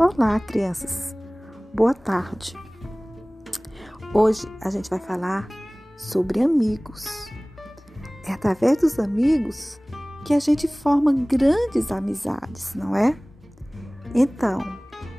Olá, crianças. Boa tarde. Hoje a gente vai falar sobre amigos. É através dos amigos que a gente forma grandes amizades, não é? Então,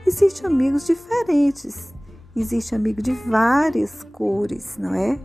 existem amigos diferentes. Existe amigo de várias cores, não é?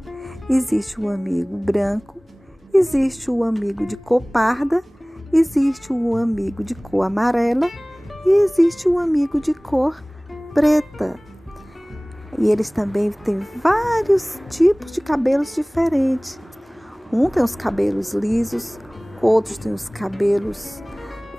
Existe o amigo branco, existe o amigo de cor parda, existe o amigo de cor amarela e existe um amigo de cor preta. E eles também têm vários tipos de cabelos diferentes. Um tem os cabelos lisos, outros têm os cabelos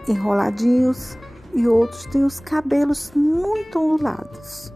enroladinhos e outros têm os cabelos muito ondulados.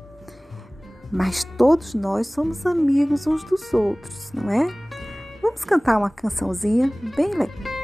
Mas todos nós somos amigos uns dos outros, não é? Vamos cantar uma cançãozinha bem legal.